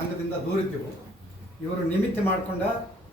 ಸಂಘದಿಂದ ದೂರ ಇದ್ದೀವಿ ಇವರು ನಿಮಿತ್ತ ಮಾಡ್ಕೊಂಡ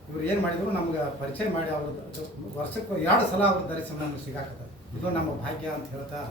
ಇವ್ರು ಏನು ಮಾಡಿದ್ರು, ನಮ್ಗೆ ಪರಿಚಯ ಮಾಡಿ ಅವ್ರದ್ದು ವರ್ಷಕ್ಕೆ ಎರಡು ಸಲ ಅವ್ರ ದರ್ಶನ ನಮ್ಗೆ ಸಿಗಾಕದ ಇದು ನಮ್ಮ ಭಾಗ್ಯ ಅಂತ ಹೇಳ್ತಾ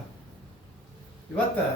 ಇವತ್ತು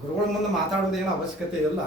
ಗುರುಗಳ ಮುಂದೆ ಮಾತಾಡೋದೇನು ಅವಶ್ಯಕತೆ ಇಲ್ಲ.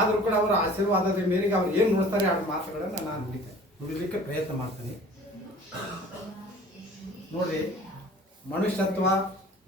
ಆದರೂ ಕೂಡ ಅವರ ಆಶೀರ್ವಾದದ ಮೇರೆಗೆ ಅವ್ರು ಏನು ನೋಡ್ತಾರೆ ಆ ಮಾತುಗಳನ್ನು ನಾನು ನುಡಿತೆ ನುಡಿಲಿಕ್ಕೆ ಪ್ರಯತ್ನ ಮಾಡ್ತೀನಿ. ನೋಡಿ, ಮನುಷ್ಯತ್ವ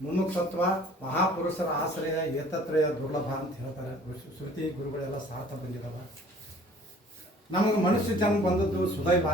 ಮುಮುಕ್ಷತ್ವ ಮಹಾಪುರುಷರ ಆಶ್ರಯ, ಏತತ್ರಯ ದುರ್ಲಭ ಅಂತ ಹೇಳ್ತಾರೆ ಶ್ರುತಿ ಗುರುಗಳೆಲ್ಲ ಸಾರ್ಥ ಬಂದಿದ್ದಾವೆ. ನಮಗೆ ಮನುಷ್ಯ ಜನ್ಮ ಬಂದದ್ದು ಸುದೈವ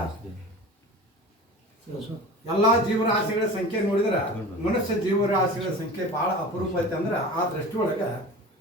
ಎಲ್ಲ ಜೀವರಾಶಿಗಳ ಸಂಖ್ಯೆ ನೋಡಿದ್ರೆ ಮನುಷ್ಯ ಜೀವರಾಶಿಗಳ ಸಂಖ್ಯೆ ಭಾಳ ಅಪರೂಪ ಐತೆ ಅಂದ್ರೆ ಆ ದೃಷ್ಟಿಯೊಳಗೆ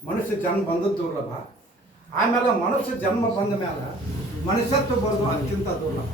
ಮನುಷ್ಯ ಜನ್ಮ ಬಂದದ್ದು ದುರ್ಲಭ. ಆಮೇಲೆ ಮನುಷ್ಯ ಜನ್ಮ ಬಂದ ಮೇಲೆ ಮನುಷ್ಯತ್ವ ಬಂದು ಅತ್ಯಂತ ದುರ್ಲಭ.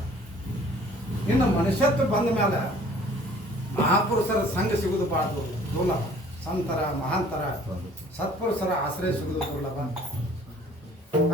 ಇನ್ನು ಮನುಷ್ಯತ್ವ ಬಂದ ಮೇಲೆ ಮಹಾಪುರುಷರ ಸಂಘ ಸಿಗೋದು ಭಾಳ ದುರ್ಲಭ. ದುರ್ಲಭ ಸಂತರ, ಮಹಾಂತರ, ಸತ್ಪುರುಷರ ಆಶ್ರಯ ದುರ್ಲಭ.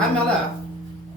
ಆಮೇಲೆ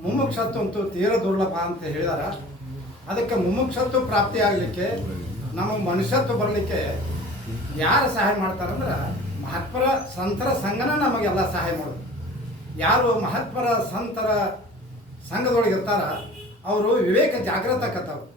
ಮುಮುಕ್ಷತ್ವ ಅಂತೂ ತೀರ ದುರ್ಲಭ ಅಂತ ಹೇಳಿದಾರ. ಅದಕ್ಕೆ ಮುಮುಕ್ಷತ್ವ ಪ್ರಾಪ್ತಿ ಆಗಲಿಕ್ಕೆ, ನಮಗೆ ಮನುಷ್ಯತ್ವ ಬರಲಿಕ್ಕೆ ಯಾರು ಸಹಾಯ ಮಾಡ್ತಾರಂದ್ರೆ ಮಹತ್ವರ ಸಂತರ ಸಂಘನ ನಮಗೆಲ್ಲ ಸಹಾಯ ಮಾಡೋದು. ಯಾರು ಮಹತ್ವರ ಸಂತರ ಸಂಘದೊಳಗೆ ಇರ್ತಾರ, ಅವರು ವಿವೇಕ ಜಾಗೃತ ಕತ್ತವ್ರು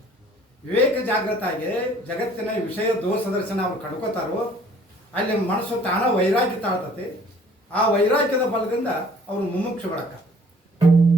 ವಿವೇಕ ಜಾಗೃತ ಆಗಿ ಜಗತ್ತಿನ ವಿಷಯ ದೋಷ ದರ್ಶನ ಅವ್ರು ಕಡ್ಕೋತಾರೋ ಅಲ್ಲಿ ಮನಸ್ಸು ತಾನ ವೈರಾಗ್ಯ ತಾಳ್ತತಿ. ಆ ವೈರಾಗ್ಯದ ಬಲದಿಂದ ಅವರು ಮುಮುಕ್ಷುಗಳಕ್ಕ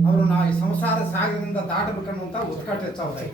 ಅವರು ನಾವು ಈ ಸಂಸಾರ ಸಾಗರದಿಂದ ದಾಟಬೇಕನ್ನುವಂಥ ಉತ್ಕಟ ಹೆಚ್ಚಾವುದಾಗಿ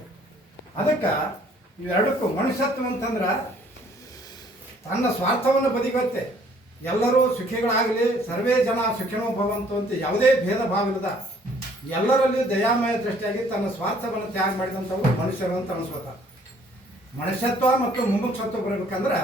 ಅದಕ್ಕೆ ಇವೆರಡಕ್ಕೂ ಮನುಷ್ಯತ್ವ ಅಂತಂದ್ರೆ ತನ್ನ ಸ್ವಾರ್ಥವನ್ನು ಬದಿಗೊತ್ತೆ. ಎಲ್ಲರೂ ಸುಖಿಗಳಾಗಲಿ, ಸರ್ವೇ ಜನ ಸುಖಿನೋ ಭವಂತು ಅಂತ ಯಾವುದೇ ಭೇದ ಭಾವವಿಲ್ಲದ ಎಲ್ಲರಲ್ಲಿ ದಯಾಮಯ ದೃಷ್ಟಿಯಾಗಿ ತನ್ನ ಸ್ವಾರ್ಥವನ್ನು ತ್ಯಾಗ ಮಾಡಿದಂಥವು ಮನುಷ್ಯರು ಅಂತ ಅನಿಸ್ಬೋದ ಮನುಷ್ಯತ್ವ ಮತ್ತು ಮುಮುಕ್ಷತ್ವ ಬರಬೇಕಂದ್ರೆ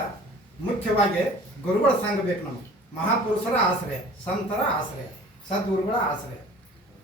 ಮುಖ್ಯವಾಗಿ ಗುರುಗಳ ಸಂಘ ಬೇಕು ನಮಗೆ. ಮಹಾಪುರುಷರ ಆಶ್ರಯ, ಸಂತರ ಆಶ್ರಯ, ಸದ್ಗುರುಗಳ ಆಶ್ರಯ.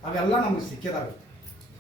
ಅವೆಲ್ಲ ನಮಗೆ ಸಿಕ್ಕಿದಾವೆ.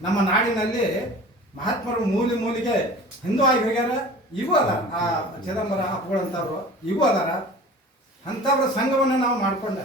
ನಮ್ಮ ನಾಡಿನಲ್ಲಿ ಮಹಾತ್ಮರು ಮೂಲೆ ಮೂಲಿಗೆ ಹಿಂದೂ ಆಗಿ ಹೋಗ್ಯಾರ ಇವು ಅದಾರ. ಆ ಚಿದಂಬರ ಅಪ್ಪಗಳಂತವ್ರು ಇವು ಅದಾರ. ಅಂಥವ್ರ ಸಂಘವನ್ನು ನಾವು ಮಾಡ್ಕೊಂಡ.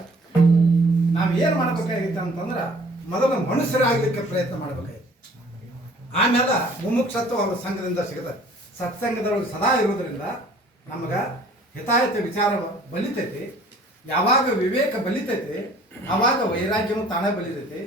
ನಾವು ಏನು ಮಾಡ್ಬೇಕಾಗಿತ್ತು ಅಂತಂದ್ರೆ ಮೊದಲು ಮನುಷ್ಯರಾಗಲಿಕ್ಕೆ ಪ್ರಯತ್ನ ಮಾಡ್ಬೇಕಾಗಿತ್ತು. ಆಮೇಲೆ ಮುಮುಕ್ಷತ್ವ ಅವ್ರ ಸಂಘದಿಂದ ಸಿಗದ. ಸತ್ಸಂಗದೊಳಗೆ ಸದಾ ಇರೋದ್ರಿಂದ ನಮಗೆ ಹಿತಾಯತ ವಿಚಾರ ಬಲಿತೈತಿ, ಯಾವಾಗ ವಿವೇಕ ಬಲಿತೈತಿ, ಆವಾಗ ವೈರಾಗ್ಯವು ತಾನೇ ಬಲಿತೈತಿ.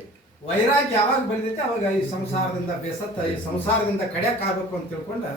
ವೈರಾಗ್ಯ ಯಾವಾಗ ಬಲಿತೈತಿ, ಅವಾಗ ಈ ಸಂಸಾರದಿಂದ ಬೇಸತ್ತ, ಈ ಸಂಸಾರದಿಂದ ಕಡಿಯಕ್ಕಾಗಬೇಕು ಅಂತ ತಿಳ್ಕೊಂಡು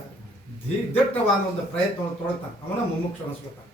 ದಿಟ್ಟವಾದ ಒಂದು ಪ್ರಯತ್ನವನ್ನು ತೊಡತಾನೆ ಅವನ ಮುಮುಕ್ಷ ಅನಿಸ್ಕೊತಾನೆ.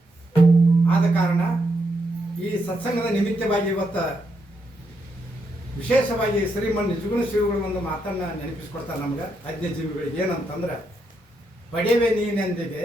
ಆದ ಕಾರಣ ಈ ಸತ್ಸಂಗದ ನಿಮಿತ್ತವಾಗಿ ಇವತ್ತು ವಿಶೇಷವಾಗಿ ಶ್ರೀಮನ್ ನಿಜಗುಣ ಶ್ರೀಗಳು ಒಂದು ಮಾತನ್ನು ನೆನಪಿಸ್ಕೊಡ್ತಾರೆ ನಮ್ಗೆ. ಅಜ್ಞ ಜೀವಿಗಳಿಗೆ ಏನಂತಂದ್ರೆ ಪಡೆವೆ ನೀನೆಂದಿಗೆ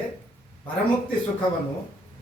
ಪರಮುಕ್ತಿ ಸುಖವನ್ನು,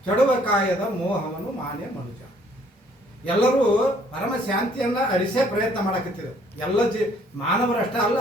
ಕೆಡುವ ಕಾಯದ ಮೋಹವನ್ನು ಮಾನ್ಯ ಮನುಜ. ಎಲ್ಲರೂ ಪರಮ ಶಾಂತಿಯನ್ನ ಅರಿಸೇ ಪ್ರಯತ್ನ ಮಾಡಕತ್ತಿದ್ರು. ಎಲ್ಲ ಜೀ ಮಾನವರಷ್ಟ ಅಲ್ಲ,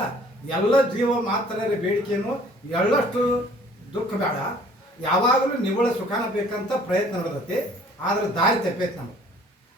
ಎಲ್ಲ ಜೀವ ಮಾತ್ರರ ಬೇಡಿಕೆಯನ್ನು ಎಳ್ಳಷ್ಟು ದುಃಖ ಬೇಡ. ಯಾವಾಗಲೂ ನಿವ್ವಳ ಸುಖನ ಬೇಕಂತ ಪ್ರಯತ್ನ ನಡೆದತಿ. ಆದ್ರೆ ದಾರಿ ತಪ್ಪೈತೆ ನಮಗೆ.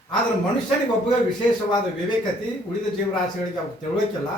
ಆದ್ರೆ ಮನುಷ್ಯನಿಗೆ ಒಬ್ಬ ವಿಶೇಷವಾದ ವಿವೇಕತಿ ಉಳಿದ ಜೀವರಾಶಿಗಳಿಗೆ ಅವ್ರು ತಿಳುವಳಿಕಿಲ್ಲ,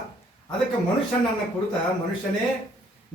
ಅದಕ್ಕೆ ಮನುಷ್ಯನನ್ನ ಕುರಿತ ಮನುಷ್ಯನೇ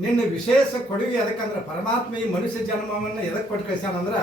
ನಿನ್ನ ವಿಶೇಷ ಕೊಡುಗೆ ಅದಕ್ಕಂದ್ರೆ ಪರಮಾತ್ಮ ಈ ಮನುಷ್ಯ ಜನ್ಮವನ್ನು ಎದಕ್ಕೆ ಕೊಟ್ಟು ಕಳಿಸ್ಯಾನಂದ್ರೆ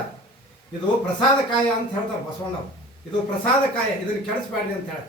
ಇದು ಪ್ರಸಾದ ಕಾಯ ಅಂತ ಹೇಳ್ತಾರೆ ಬಸವಣ್ಣವ್ರು. ಇದು ಪ್ರಸಾದ ಕಾಯ, ಇದನ್ನು ಕೆಡಿಸ್ಬೇಡ್ರಿ ಅಂತ ಹೇಳಿ.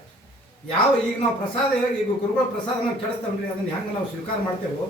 ಯಾವ ಈಗ ನಾವು ಪ್ರಸಾದ, ಈಗ ಗುರುಗಳ ಪ್ರಸಾದ ನಾವು ಕೆಡಿಸ್ತೇವ್ರಿ ಅದನ್ನು ಹೆಂಗೆ ನಾವು ಸ್ವೀಕಾರ ಮಾಡ್ತೇವೋ?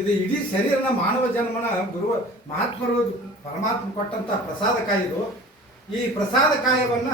ಇದು ಇಡೀ ಶರೀರನ ಮಾನವ ಜನ್ಮನ ಗುರು ಮಹಾತ್ಮರು ಪರಮಾತ್ಮ ಕೊಟ್ಟಂಥ ಪ್ರಸಾದ ಕಾಯ ಇದು. ಈ ಪ್ರಸಾದ ಕಾಯವನ್ನ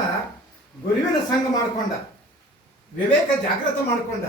ಗುರುವಿನ ಸಂಘ ಮಾಡಿಕೊಂಡ, ವಿವೇಕ ಜಾಗೃತ ಮಾಡಿಕೊಂಡ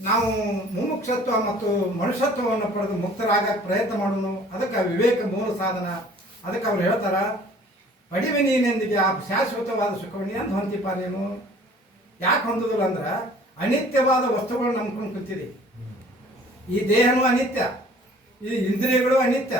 ನಾವು ಮುಮುಕ್ಷತ್ವ ಮತ್ತು ಮನುಷ್ಯತ್ವವನ್ನು ಪಡೆದು ಮುಕ್ತರಾಗ ಪ್ರಯತ್ನ ಮಾಡೋಣ ಅದಕ್ಕೆ ವಿವೇಕ ಮೂಲ ಸಾಧನ. ಅದಕ್ಕೆ ಅವ್ರು ಹೇಳ್ತಾರ, ಪಡಿವೆ ನೀನೆಂದಿಗೆ ಆ ಶಾಶ್ವತವಾದ ಸುಖವನ್ನು ಎಂದು ಹೊಂದಿಪ್ಪ ನೀನು. ಯಾಕೆ ಹೊಂದಿದ್ರು ಅಂದ್ರೆ, ಅನಿತ್ಯವಾದ ವಸ್ತುಗಳು ನಂಬ್ಕೊಂಡು ಕೂತಿರಿ ಈ ದೇಹನೂ ಅನಿತ್ಯ, ಈ ಇಂದ್ರಿಯಗಳು ಅನಿತ್ಯ.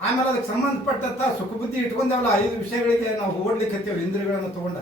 ಆಮೇಲೆ ಅದಕ್ಕೆ ಸಂಬಂಧಪಟ್ಟಂಥ ಸುಖ ಬುದ್ಧಿ ಇಟ್ಕೊಂಡವಲ್ಲ, ಐದು ವಿಷಯಗಳಿಗೆ ನಾವು ಓಡ್ಲಿಕ್ಕೆ ಇಂದ್ರಿಯಗಳನ್ನು ತಗೊಂಡ.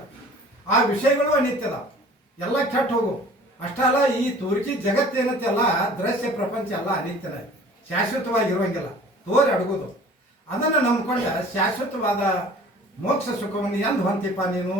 ಆ ವಿಷಯಗಳು ಅನಿತ್ಯದ. ಎಲ್ಲ ಕೆಟ್ಟ ಹೋಗು. ಅಷ್ಟಲ್ಲ, ಈ ತೋರಿಕೆ ಅಲ್ಲ ದೃಶ್ಯ ಪ್ರಪಂಚ ಎಲ್ಲ ಶಾಶ್ವತವಾಗಿ ಶಾಶ್ವತವಾಗಿರುವಂಗಿಲ್ಲ ತೋರಿ ಅಡಗೋದು. ಅದನ್ನು ನಂಬ್ಕೊಂಡ ಶಾಶ್ವತವಾದ ಮೋಕ್ಷ ಸುಖವನ್ನು ಎಂದು ಹೊಂತಿಪ್ಪ ನೀನು?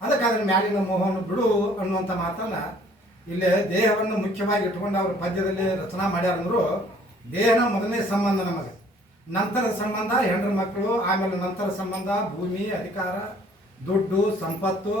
ಅದಕ್ಕೆ ಅದನ್ನು ಮ್ಯಾಲಿನ ಮೋಹವನ್ನು ಬಿಡು ಅನ್ನುವಂಥ ಮಾತನ್ನ ಇಲ್ಲಿ ದೇಹವನ್ನು ಮುಖ್ಯವಾಗಿ ಇಟ್ಕೊಂಡು ಅವರು ಪದ್ಯದಲ್ಲಿ ರಚನಾ ಮಾಡ್ಯಾರಂದ್ರು ದೇಹನ ಮೊದಲನೇ ಸಂಬಂಧ ನಮಗೆ. ನಂತರ ಸಂಬಂಧ ಹೆಣ್ಣು ಮಕ್ಕಳು, ಆಮೇಲೆ ನಂತರ ಸಂಬಂಧ, ಭೂಮಿ, ಅಧಿಕಾರ, ದುಡ್ಡು, ಸಂಪತ್ತು,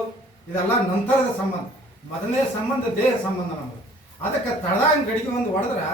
ಇದೆಲ್ಲ ನಂತರದ ಸಂಬಂಧ. ಮೊದಲನೇ ಸಂಬಂಧ, ದೇಹ ಸಂಬಂಧ ನಮ್ಗೆ ಅದಕ್ಕೆ ತಳದ ಗಡಿಗೆ ಒಂದು ಹೊಡೆದ್ರೆ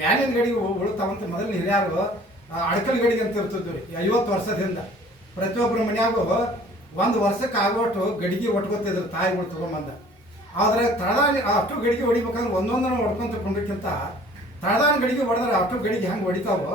ಮ್ಯಾಲಿನ ಗಡಿಗೆ ಉಳ್ತಾವಂತ ಮೊದಲು ಹಿರಿಯರು ಅಡಕಲ್ ಗಡಿಗೆ ಅಂತ ಇರ್ತಿದ್ವಿ ರೀ ಐವತ್ತು ವರ್ಷದಿಂದ. ಪ್ರತಿಯೊಬ್ಬರ ಮನ್ಯಾಗೂ ಒಂದು ವರ್ಷಕ್ಕೆ ಆಗೋಟು ಗಡಿಗೆ ಒಟ್ಕೋತಿದ್ರು ತಾಯಿಗಳು ತಗೊಂಬಂದ. ಆದ್ರೆ ತಳದಾನ ಅಷ್ಟು ಗಡಿಗೆ ಹೊಡಿಬೇಕಂದ್ರೆ ಒಂದೊಂದನ್ನು ಹೊಡ್ಕೊಂತ ಕುಂಡ್ರಕ್ಕಿಂತ ತಳದಾನ ಗಡಿಗೆ ಹೊಡೆದ್ರೆ ಅಷ್ಟು ಗಡಿಗೆ ಹೆಂಗೆ ಹೊಡಿತಾವೋ,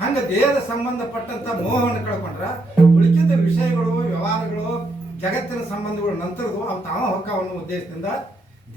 ಹಂಗೆ ದೇಹದ ಸಂಬಂಧಪಟ್ಟಂತ ಮೋಹವನ್ನು ಕಳ್ಕೊಂಡ್ರೆ ಉಳಿಕಿದ ವಿಷಯಗಳು, ವ್ಯವಹಾರಗಳು ಜಗತ್ತಿನ ಸಂಬಂಧಗಳು ನಂತರದು ಅವು ತಾವ ಹೊಕ್ಕವನ್ನು ಉದ್ದೇಶದಿಂದ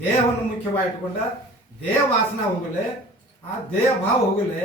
ದೇಹವನ್ನು ಮುಖ್ಯವಾಗಿ ಇಟ್ಕೊಂಡ ದೇಹ ವಾಸನ ಹೋಗಲೆ, ಆ ದೇಹ ಭಾವ ಹೋಗಲೆ,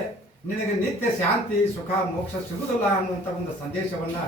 ನಿನಗೆ ನಿತ್ಯ ಶಾಂತಿ, ಸುಖ, ಮೋಕ್ಷ ಸಿಗುವುದಿಲ್ಲ ಅನ್ನುವಂಥ ಒಂದು ಸಂದೇಶವನ್ನು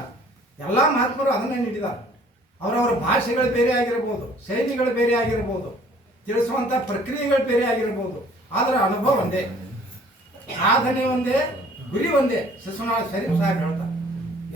ಎಲ್ಲ ಮಹಾತ್ಮರು ಅದನ್ನೇ ನೀಡಿದ್ದಾರೆ. ಅವರವರ ಭಾಷೆಗಳು ಬೇರೆ ಆಗಿರ್ಬೋದು, ಶೈಲಿಗಳು ಬೇರೆ ಆಗಿರ್ಬೋದು ತಿಳಿಸುವಂಥ ಪ್ರಕ್ರಿಯೆಗಳು ಬೇರೆ ಆಗಿರ್ಬೋದು, ಆದರೆ ಅನುಭವ ಒಂದೇ. ಸಾಧನೆ ಒಂದೇ, ಗುರಿ ಒಂದೇ. ಶಿಶುನಾಳ ಶರೀಫ್ ಸಾಹೇಬ್ ಹೇಳ್ತಾರೆ.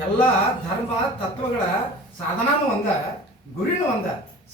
ಎಲ್ಲ ಧರ್ಮ, ತತ್ವಗಳ ಸಾಧನಾನು ಒಂದ, ಗುರಿನೂ ಒಂದ,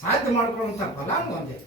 ಸಾಧ್ಯ ಮಾಡ್ಕೊಳ್ಳುವಂಥ ಫಲಾನು ಒಂದೇ.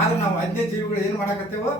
ಆದ್ರೆ ನಾವು ಅನ್ಯ ಜೀವಿಗಳು ಏನು ಮಾಡಕತ್ತೇವೋ?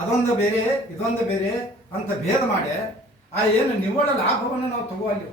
ಅದೊಂದು ಬೇರೆ, ಇದೊಂದು ಬೇರೆ ಅಂತ ಭೇದ ಮಾಡಿ, ಆ ಏನು ನಿವ್ವಳ ಲಾಭವನ್ನು ನಾವು ತಗೋವಲ್ಲಿ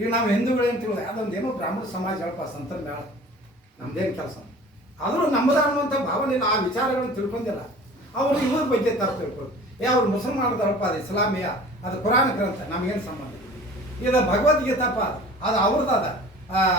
ಈಗ ನಾವು ಹಿಂದೂಗಳು ತಿಳಿದ ಅದೊಂದು ಏನೋ ಬ್ರಾಹ್ಮಣ ಸಮಾಜ ಹೇಳಪ್ಪ ಸಂತರ ಮೇಳ ನಮ್ದೇನು ಕೆಲಸ? ಆದರೂ ನಮ್ಮದ ಅನ್ನುವಂಥ ಭಾವನೆ ಆ ವಿಚಾರಗಳನ್ನು ತಿಳ್ಕೊಂಡಿಲ್ಲ. ಅವರು ಇವ್ರ ಬಗ್ಗೆ ತರ ತಿಳ್ಕೊಂಡು ಏ, ಅವ್ರು ಮುಸಲ್ಮಾನದಳಪ್ಪ ಅದು ಇಸ್ಲಾಮಿಯ, ಅದು ಪುರಾಣ ಗ್ರಂಥ, ನಮಗೇನು ಸಂಬಂಧ ಇದು ಭಗವದ್ಗೀತಪ್ಪ, ಅದು ಅವ್ರದ್ದು. ಅದ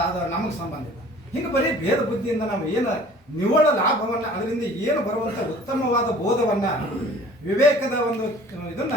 ಅದು ನಮಗೆ ಸಂಬಂಧ ಇಲ್ಲ. ಹಿಂಗೆ ಬರೀ ಭೇದ ಬುದ್ಧಿಯಿಂದ ನಾವು ಏನು ನಿವ್ವಳ ಲಾಭವನ್ನು ಅದರಿಂದ ಏನು ಬರುವಂಥ ಉತ್ತಮವಾದ ಬೋಧವನ್ನು ವಿವೇಕದ ಒಂದು ಇದನ್ನ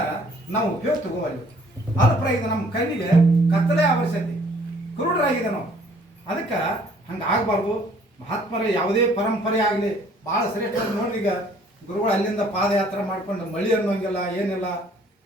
ನಾವು ಉಪಯೋಗ ತಗೋವಲ್ಲಿ ಇದು ನಮ್ಮ ಕಣ್ಣಿಗೆ ಕತ್ತಲೆ ಆವರಿಸೈತಿ ಕುರುಡರಾಗಿದೆ ನಾವು. ಅದಕ್ಕೆ ಹಂಗೆ ಆಗಬಾರ್ದು. ಮಹಾತ್ಮರ ಯಾವುದೇ ಪರಂಪರೆ ಆಗಲಿ ಭಾಳ ಶ್ರೇಷ್ಠ ನೋಡ್ರಿ ಈಗ. ಗುರುಗಳು ಅಲ್ಲಿಂದ ಪಾದಯಾತ್ರೆ ಮಾಡ್ಕೊಂಡು ಮಳಿ ಅನ್ನೋಂಗಿಲ್ಲ ಏನಿಲ್ಲ,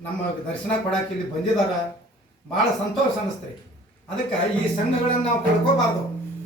ನಮ್ಮ ದರ್ಶನ ಕೊಡಕ್ಕೆ ಇಲ್ಲಿ ಬಂದಿದ್ದಾರೆ ಭಾಳ ಸಂತೋಷ ಅನ್ನಿಸ್ತ್ರಿ ಅದಕ್ಕೆ ಈ ಸಂಘಗಳನ್ನು ನಾವು ಕಳ್ಕೋಬಾರ್ದು.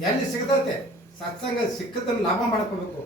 ಎಲ್ಲಿ ಸಿಗ್ತೈತೆ? ಸತ್ಸಂಗ ಸಿಕ್ಕದನ್ನು ಲಾಭ ಮಾಡ್ಕೋಬೇಕು.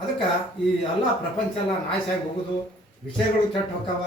ಅದಕ್ಕೆ ಈ ಎಲ್ಲ ಪ್ರಪಂಚ ಎಲ್ಲ ನಾಶ ಆಗಿ ಹೋಗೋದು. ವಿಷಯಗಳು ಕೆಟ್ಟ ಹೋಗವ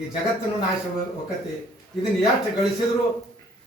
ಈ ಜಗತ್ತನ್ನು ನಾಶ ಹೋಗತಿ ಇದನ್ನ ಎಷ್ಟು ಗಳಿಸಿದ್ರು,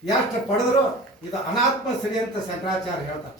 ಎಷ್ಟು ಪಡೆದ್ರು, ಇದು ಅನಾತ್ಮ ಸಿರಿ ಅಂತ ಶಂಕರಾಚಾರ್ಯ ಹೇಳ್ತಾರೆ.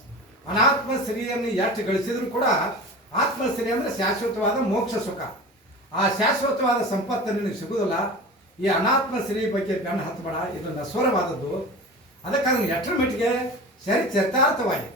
ಅನಾತ್ಮ ಸಿರಿಯನ್ನು ಎಷ್ಟು ಗಳಿಸಿದ್ರು ಕೂಡ ಆತ್ಮ ಸಿರಿ ಅಂದ್ರೆ ಶಾಶ್ವತವಾದ ಮೋಕ್ಷ ಸುಖ. ಆ ಶಾಶ್ವತವಾದ ಸಂಪತ್ತು ನಿನಗೆ ಸಿಗುವುದಿಲ್ಲ ಈ ಅನಾತ್ಮ ಸಿರಿ ಬಗ್ಗೆ ಬೆನ್ನು ಹತ್ತಬೇಡ ಇದು ನಶ್ವರವಾದದ್ದು ಅದಕ್ಕೆ ಎಷ್ಟರ ಮಟ್ಟಿಗೆ ಸರಿ ಚರಿತಾರ್ಥವಾಗಿ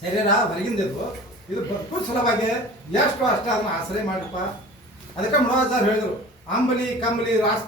ಶರೀರ ಹೊರಗಿಂದಿದ್ದು ಇದು ಬದುಕು ಸುಲಭವಾಗಿ ಎಷ್ಟು ಅಷ್ಟ ಅದನ್ನು ಆಶ್ರಯ ಮಾಡಪ್ಪ ಅದಕ್ಕೆ ಸರ್ ಹೇಳಿದ್ರು, ಅಂಬಲಿ, ಕಂಬಲಿ, ರಾಸ್,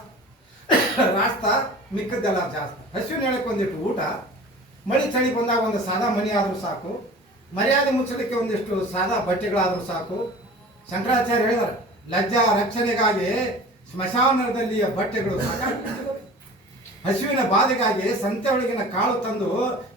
ರಾಸ್ತ, ಮಿಕ್ಕದ್ದೆಲ್ಲ ಜಾಸ್ತಿ. ಹಸಿವಿನ ಹೇಳಕ್ಕೆ ಒಂದಿಟ್ಟು ಊಟ, ಮಳಿ ಚಳಿ ಬಂದಾಗ ಒಂದು ಸಾದಾ ಮನೆ ಆದರೂ ಸಾಕು, ಮರ್ಯಾದೆ ಮುಚ್ಚಲಿಕ್ಕೆ ಒಂದಿಷ್ಟು ಸಾದಾ ಬಟ್ಟೆಗಳಾದರೂ ಸಾಕು. ಶಂಕರಾಚಾರ್ಯ ಹೇಳಿದಾರೆ ಲಜ್ಜಾ ರಕ್ಷಣೆಗಾಗಿ ಸ್ಮಶಾನದಲ್ಲಿಯ ಬಟ್ಟೆಗಳು ಸಾಕಾಗ್ಬಿಟ್ಟಿವೆ. ಹಸುವಿನ ಬಾಧೆಗಾಗಿ ಸಂತೆ ಒಳಗಿನ ಕಾಳು ತಂದು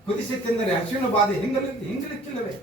ಕುದಿಸಿ ತಿಂದರೆ ಹಸುವಿನ ಬಾಧೆ ಹಿಂಗಲಿ ಹಿಂಗಲಿಕ್ಕಿಲ್ಲವೇ?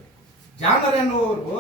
ಜಾಣರೆನ್ನುವರು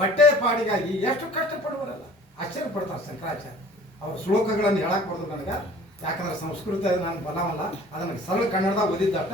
ಹೊಟ್ಟೆ ಪಾಡಿಗಾಗಿ ಎಷ್ಟು ಕಷ್ಟಪಡುವರಲ್ಲ? ಆಶ್ಚರ್ಯ ಪಡ್ತಾರೆ ಶಂಕರಾಚಾರ್ಯ. ಅವ್ರ ಶ್ಲೋಕಗಳನ್ನು ಹೇಳಕ್ ಬರೋದು ನನಗೆ, ಯಾಕಂದ್ರೆ ಸಂಸ್ಕೃತ ನಾನು ಬಲವಲ್ಲ ಅದನ್ನು ಸರಳ ಕನ್ನಡದಾಗ ಓದಿದ್ದಟ್ಟ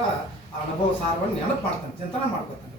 ಆ ಅನುಭವ ಸಾರವನ್ನು ನೆನಪು ಮಾಡ್ತಾನೆ, ಚಿಂತನೆ ಮಾಡ್ಕೊತಾನೆ.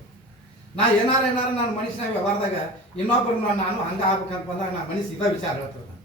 ನಾ ಏನಾರ ಏನಾರ ನಾನು ಮನುಷ್ಯನ ವ್ಯವಹಾರದಾಗ ಇನ್ನೊಬ್ಬರು ನಾನು ಹಂಗೆ ಆಗ್ಬೇಕಂತ ಬಂದಾಗ ನಾ ಮನುಷ್ಯ ಇದ ವಿಚಾರ ಹೇಳ್ತಿರ್ತಾನೆ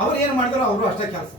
ಅವ್ರು ಏನು ಮಾಡಿದ್ರು ಅವರು ಅಷ್ಟೇ ಕೆಲಸ.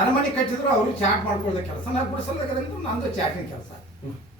ಅರಮನೆ ಕಟ್ಟಿದ್ರು ಅವರು ಚಾಟ್ ಮಾಡ್ಕೊಳ್ಳೋ ಕೆಲಸ. ನಾನು ಬಿಡಿಸಲ್ಲಾಗದಂತೂ ನಂದು ಚಾಟಿನ ಕೆಲಸ.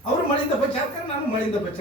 ಅವರು ಮಳೆಯಿಂದ ಬಚ್ಚಾಕ್ತಾರೆ ನಾನು ಮಳೆಯಿಂದ ಬಚ್ಚ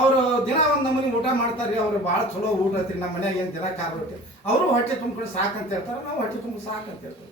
ಅವರು ದಿನ ಒಂದು ನಮ್ಮನೆ ಊಟ ಮಾಡ್ತಾರೆ ಅವ್ರು ಭಾಳ ಚಲೋ ಊಟ ಐತಿ ನಮ್ಮ ಮನ್ಯಾಗ ಏನು ದಿನ ಕಾರ್ ರೊಟ್ಟಿ ಅವರು ಹೊಟ್ಟೆ ತುಂಬ್ಕೊಂಡು ಸಾಕಂತ ಹೇಳ್ತಾರೆ, ನಾವು ಹೊಟ್ಟೆ ತುಂಬ ಸಾಕಂತ ಹೇಳ್ತೀವಿ.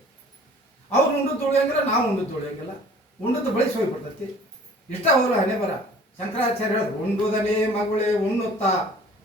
ಅವ್ರು ಉಂಡದ್ದು ಉಳಿಯಂಗಿಲ್ಲ ನಾವು ಉಂಡದ್ದು ಉಳಿಯಂಗಿಲ್ಲ ಉಂಡದ್ದು ಬಳಸಿ ಹೋಗ್ಬಿಡ್ತೈತಿ ಇಷ್ಟ ಅವರು ಹಣೆ ಬರ. ಶಂಕರಾಚಾರ್ಯ ಹೇಳಿದ್ರು ಉಂಡುದನೇ ಮಗಳೇ ಉಣ್ಣುತ್ತಾ,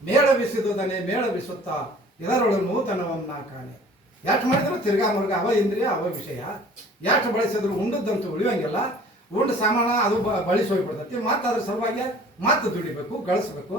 ಮೇಳ ಬಿಸಿದುದನೇ ಮೇಳ ಬಿಸುತ್ತಾ ಇದರೊಳಗೆ ನೂತನವನ್ನ ಕಾಣೆ. ಯಾಟ್ ಮಾಡಿದ್ರು? ತಿರ್ಗಾ ಮುರ್ಗ, ಅವ ಇಂದ್ರಿಯ, ಅವ ವಿಷಯ. ಯಾಕೆ ಬಳಸಿದ್ರು? ಉಂಡದ್ದಂತೂ ಉಳಿಯೋಂಗಿಲ್ಲ. ಉಂಡ ಸಾಮಾನ ಅದು ಬಳಸಿ ಹೋಗ್ಬಿಡ್ತೈತಿ. ಮತ್ತೆ ಅದ್ರ ಸಲುವಾಗಿ ಮತ್ತೆ ದುಡಿಬೇಕು, ಗಳಿಸ್ಬೇಕು.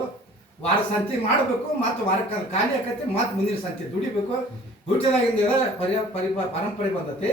ವಾರ ಸಂತಿ ಮಾಡಬೇಕು, ಮತ್ತು ವಾರ ಖಾಲಿ ಆಕತಿ, ಮತ್ತು ಮುಂದಿನ ಸಂತಿ ದುಡಿಬೇಕು. ಹುಟ್ಟಿದಾಗಿಂದ ಪರಿ ಪರಿ ಪರಂಪರೆ ಬಂದತಿ.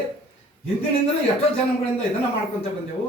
ಹಿಂದಿನಿಂದಲೂ ಎಷ್ಟೋ ಜನ್ಮಗಳಿಂದ ಇದನ್ನ ಮಾಡ್ಕೊಂತ ಬಂದೆವು.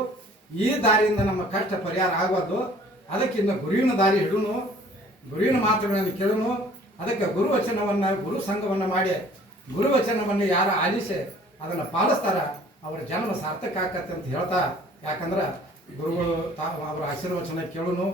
ಈ ದಾರಿಯಿಂದ ನಮ್ಮ ಕಷ್ಟ ಪರಿಹಾರ ಆಗೋದು ಅದಕ್ಕಿಂತ ಗುರುವಿನ ದಾರಿ ಹಿಡುನು ಗುರುವಿನ ಮಾತುಗಳನ್ನು ಕೇಳುನು. ಅದಕ್ಕೆ ಗುರುವಚನವನ್ನ, ಗುರು ಸಂಘವನ್ನು ಮಾಡಿ ಗುರುವಚನವನ್ನು ಯಾರು ಆಲಿಸಿ ಅದನ್ನು ಪಾಲಿಸ್ತಾರ ಅವರ ಜನ್ಮ ಸಾರ್ಥಕ ಆಕತ್ತೆ ಅಂತ ಹೇಳ್ತಾ ಯಾಕಂದ್ರೆ ಗುರುಗಳು ತಾ ಅವರ ಆಶೀರ್ವಚನ ಕೇಳುನು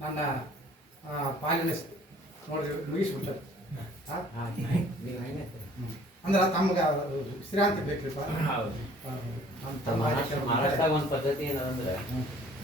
ನನ್ನ ಆ, ಪಾಲನೆ ನೋಡಿ ಮುಗಿಸ್ಬಿಟ್ಟ ಆ? ಅಂದ್ರೆ ತಮ್ಗೆ ವಿಶ್ರಾಂತಿ ಬೇಕ್ರಿಪ್ಪ? ಮಹಾರಾಷ್ಟ್ರದಾಗ ಒಂದು ಪದ್ಧತಿ ಏನಂದ್ರೆ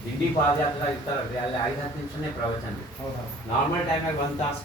ದಿಂಡಿ ಪಾದಯಾತ್ರೆ ಇರ್ತಾರಲ್ರಿ ಅಲ್ಲಿ ಐದು ಹತ್ತು ನಿಮಿಷನೇ ಪ್ರವಚನ. ಹೌದಾ ನಾರ್ಮಲ್ ಟೈಮ್ ಒಂದು ತಾಸು.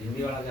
ದಿಂಡಿ ಒಳಗ.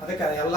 ಅದಕ್ಕೆ ಎಲ್ಲ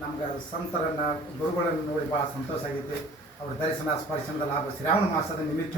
ನಮ್ಗೆ ಸಂತರನ್ನು ಗುರುಗಳನ್ನು ನೋಡಿ ಭಾಳ ಸಂತೋಷ ಆಗೈತಿ. ಅವ್ರ ದರ್ಶನ ಸ್ಪರ್ಶನದ ಲಾಭ ಶ್ರಾವಣ ಮಾಸದ ನಿಮಿತ್ತ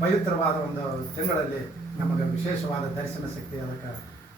ಪವಿತ್ರವಾದ ಒಂದು ತಿಂಗಳಲ್ಲಿ ನಮಗೆ ವಿಶೇಷವಾದ ದರ್ಶನ ಸಿಕ್ತಿ ಅದಕ್ಕೆ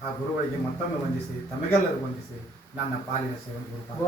ಆ ಗುರುಗಳಿಗೆ ಮತ್ತೊಮ್ಮೆ ವಂದಿಸಿ ತಮಗೆಲ್ಲರೂ ವಂದಿಸಿ ನನ್ನ ಪಾಲಿನ ಸೇವೆ ಗುರುಪಾದ